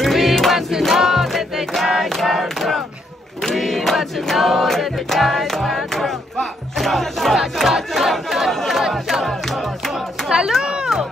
We want to know that the guys are drunk. We want to know that the guys are drunk. Shot, shot, shot, shot, shot, shot, shot. ¡Salud!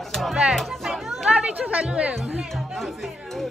No ha dicho saluden.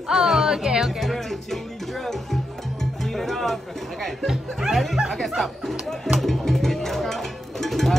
Oh, okay, okay. Okay. Ready? Okay, stop.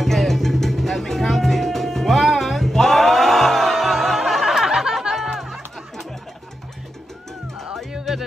Okay. Let me count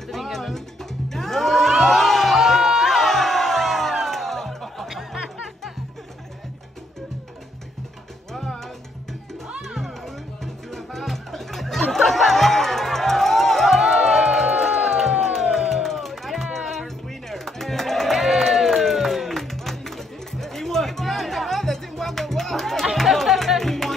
இருக்கிறீங்க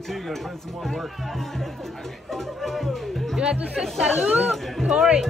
Team two, you gotta put in some more work. You have to say salud, Corey.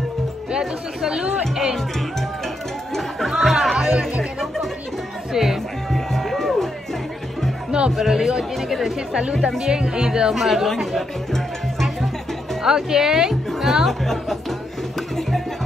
You have to say salud and. Sí. No, pero le digo, tiene que decir salud también y tomarlo. Ok, no.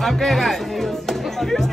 Okay, guys.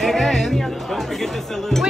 Again. Don't forget to salute.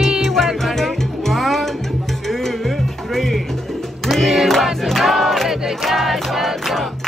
guys was drunk.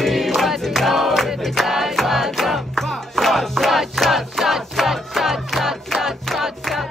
We want to know if the guys was drunk. Shot, shot, shot, shot, shot, shot, shot, shot, shot, shot.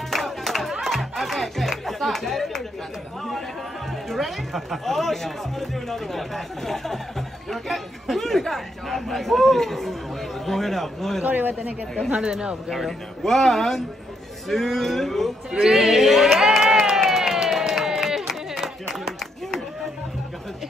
Okay, okay. Stop. You ready? Oh, she's gonna do another one. Okay? Woo! Blow it out, blow it out. Cody va a tener que tomar de nuevo. One, two, three.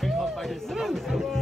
Woo!